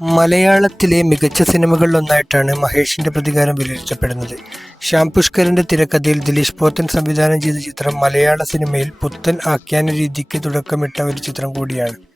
മലയാളത്തിലെ മികച്ച സിനിമകളിലൊന്നായിട്ടാണ് മഹേഷിന്റെ പ്രതികാരം വിലയിരുത്തപ്പെടുന്നത്. ശ്യാം പുഷ്കറിന്റെ തിരക്കഥയിൽ ദിലീഷ് പോത്തൻ സംവിധാനം ചെയ്ത ചിത്രം മലയാള സിനിമയിൽ പുത്തൻ ആഖ്യാന രീതിക്ക് തുടക്കമിട്ട ഒരു ചിത്രം കൂടിയാണ്.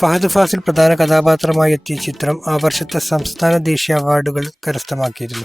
ഫഹദ് ഫാസിൽ പ്രധാന കഥാപാത്രമായി എത്തിയ ചിത്രം ആ വർഷത്തെ സംസ്ഥാന ദേശീയ അവാർഡുകൾ കരസ്ഥമാക്കിയിരുന്നു.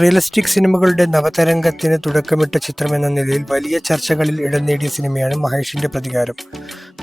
റിയലിസ്റ്റിക് സിനിമകളുടെ നവതരംഗത്തിന് തുടക്കമിട്ട ചിത്രം എന്ന നിലയിൽ വലിയ ചർച്ചകളിൽ ഇടം നേടിയ സിനിമയാണ് മഹേഷിന്റെ പ്രതികാരം.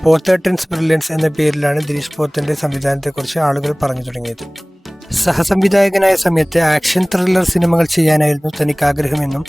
പോത്തേട്ടൻസ് ബ്രില്യൻസ് എന്ന പേരിലാണ് ദിലീഷ് പോത്തന്റെ സംവിധാനത്തെക്കുറിച്ച് ആളുകൾ പറഞ്ഞു തുടങ്ങിയത്. സഹസംവിധായകനായ സമയത്ത് ആക്ഷൻ ത്രില്ലർ സിനിമകൾ ചെയ്യാനായിരുന്നു തനിക്ക് ആഗ്രഹമെന്നും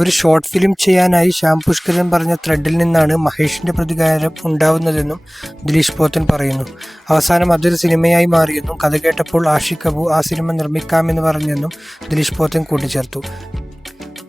ഒരു ഷോർട്ട് ഫിലിം ചെയ്യാനായി ശ്യാം പുഷ്കരൻ പറഞ്ഞ ത്രെഡിൽ നിന്നാണ് മഹേഷിന്റെ പ്രതികാരം ഉണ്ടാവുന്നതെന്നും ദിലീഷ് പോത്തൻ പറയുന്നു. അവസാനം അതൊരു സിനിമയായി മാറിയെന്നും കഥ കേട്ടപ്പോൾ ആഷിഖ് അബു ആ സിനിമ നിർമ്മിക്കാമെന്ന് പറഞ്ഞെന്നും ദിലീഷ് പോത്തൻ കൂട്ടിച്ചേർത്തു.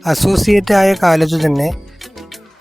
അസോസിയേറ്റ് ആയ കാലത്തു തന്നെ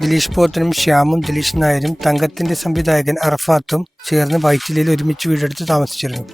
ദിലീഷ് പോത്തനും ശ്യാമും ദിലീഷ് നായരും തങ്കത്തിന്റെ സംവിധായകൻ അറഫാത്തും ചേർന്ന് വൈറ്റിലയിൽ ഒരുമിച്ച് വീടെടുത്ത് താമസിച്ചിരുന്നു.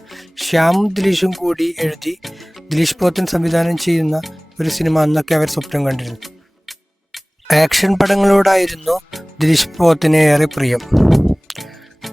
ശ്യാമും ദിലീഷും കൂടി എഴുതി ദിലീഷ് പോത്തൻ സംവിധാനം ചെയ്യുന്ന ഒരു സിനിമ അന്നൊക്കെ അവർ സ്വപ്നം കണ്ടിരുന്നു. ആക്ഷൻ പടങ്ങളോടായിരുന്നു ദിലീഷ് പോത്തിന് ഏറെ പ്രിയം.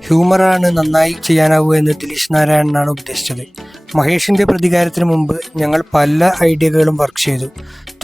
ഹ്യൂമറാണ് നന്നായി ചെയ്യാനാവൂ എന്ന് ദിലീഷ് നാരായണനാണ് ഉപദേശിച്ചത് മഹേഷിന്റെ പ്രതികാരത്തിന് മുമ്പ് ഞങ്ങൾ പല ഐഡിയകളും വർക്ക് ചെയ്തു.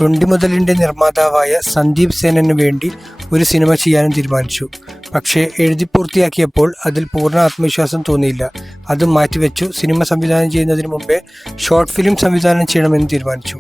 തൊണ്ടിമുതലിന്റെ നിർമ്മാതാവായ സന്ദീപ് സേനന് വേണ്ടി ഒരു സിനിമ ചെയ്യാനും തീരുമാനിച്ചു. പക്ഷേ എഴുതി പൂർത്തിയാക്കിയപ്പോൾ അതിൽ പൂർണ ആത്മവിശ്വാസം തോന്നിയില്ല. അത് മാറ്റിവെച്ചു. സിനിമ സംവിധാനം ചെയ്യുന്നതിന് മുമ്പേ ഷോർട്ട് ഫിലിം സംവിധാനം ചെയ്യണമെന്ന് തീരുമാനിച്ചു.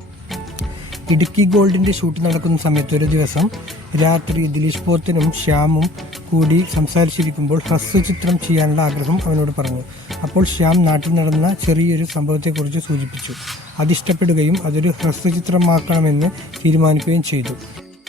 ഇടുക്കി ഗോൾഡിന്റെ ഷൂട്ട് നടക്കുന്ന സമയത്ത് ഒരു ദിവസം രാത്രി ദിലീഷ് പോത്തനും ശ്യാമും കൂടി സംസാരിച്ചിരിക്കുമ്പോൾ ഹ്രസ്വചിത്രം ചെയ്യാനുള്ള ആഗ്രഹം അവനോട് പറഞ്ഞു. അപ്പോൾ ശ്യാം നാട്ടിൽ നടന്ന ചെറിയൊരു സംഭവത്തെക്കുറിച്ച് സൂചിപ്പിച്ചു. അതിഷ്ടപ്പെടുകയും അതൊരു ഹ്രസ്വചിത്രമാക്കണമെന്ന് തീരുമാനിക്കുകയും ചെയ്തു.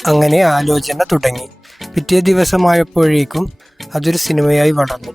അങ്ങനെ ആലോചന തുടങ്ങി. പിറ്റേ ദിവസമായപ്പോഴേക്കും അതൊരു സിനിമയായി വളർന്നു.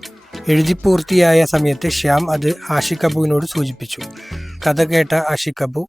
എഴുതി പൂർത്തിയായ സമയത്ത് ശ്യാം അത് ആഷിഖ് കപൂവിനോട് സൂചിപ്പിച്ചു. കഥ കേട്ട ആഷിഖ് കപൂർ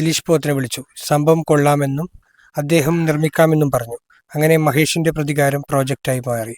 ദിലീഷ് പോത്തിനെ വിളിച്ചു. സംഭവം കൊള്ളാമെന്നും അദ്ദേഹം നിർമ്മിക്കാമെന്നും പറഞ്ഞു. അങ്ങനെ മഹേഷിന്റെ പ്രതികാരം പ്രോജക്റ്റായി മാറി.